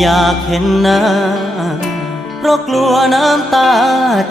อยากเห็นหน้า เพราะกลัวน้ำตา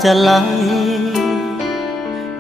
จะไหล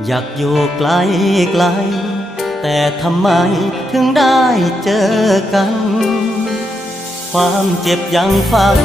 อยากอยู่ไกลไกล แต่ทำไมถึงได้เจอกัน ความเจ็บยังฟัง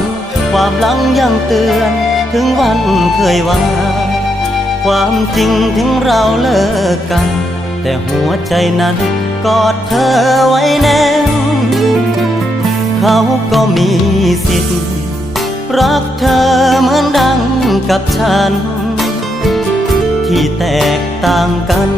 ความหลังยังเตือน ถึงวันเคยว่า ความจริงถึงเราเลิกกัน แต่หัวใจนั้นกอดเธอไว้แน่น เขาก็มีสิทธิ์ รักเธอเหมือนดังกับฉัน ที่แตกต่างกัน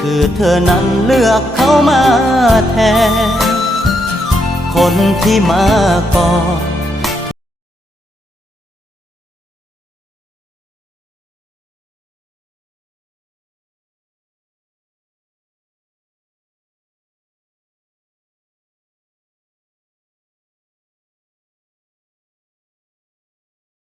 คือเธอนั้นเลือกเขามาแทนคนที่มาก่อน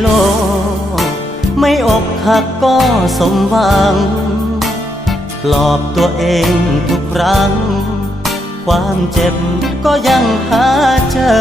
โลก ไม่อกหักก็สมหวัง ปลอบตัวเองทุกครั้ง ความเจ็บก็ยังหาเจอ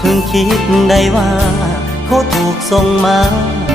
ถึงคิดได้ว่าเขาถูกส่งมา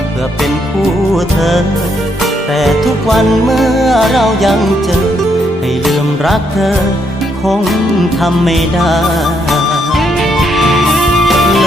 เพื่อเป็นผู้เธอ แต่ทุกวันเมื่อเรายังเจอ ให้ลืมรักเธอ คงทำไม่ได้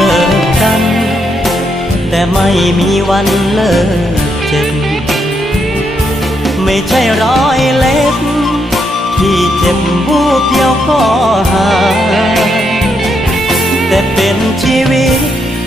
เลิกกัน แต่ไม่มีวันเลิกเจ็บไม่ใช่รอยเล็บ ที่เจ็บบูบเดียวก็หายแต่เป็นชีวิต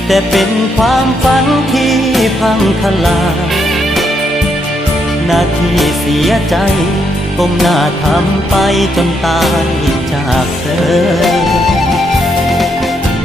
แต่เป็นความฝันที่พังทลายหน้าที่เสียใจก้มหน้าทำไปจนตายจากเธอ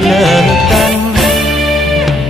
เลิก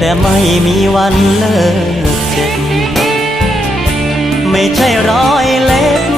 แต่ไม่มีวันเลิกเจ็บ ไม่ใช่รอยเล็บ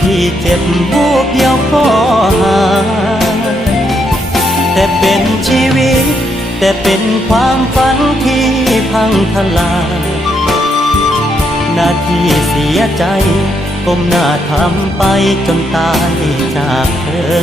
ที่เจ็บบูบเดียวก็หายแต่เป็นชีวิต แต่เป็นความฝันที่พังทลายหน้าที่เสียใจก้มหน้าทำไปจนตายจากเธอ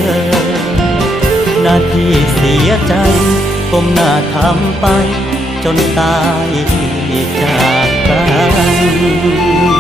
หน้าที่เสียใจก้มหน้าทำไป จนตายจากกัน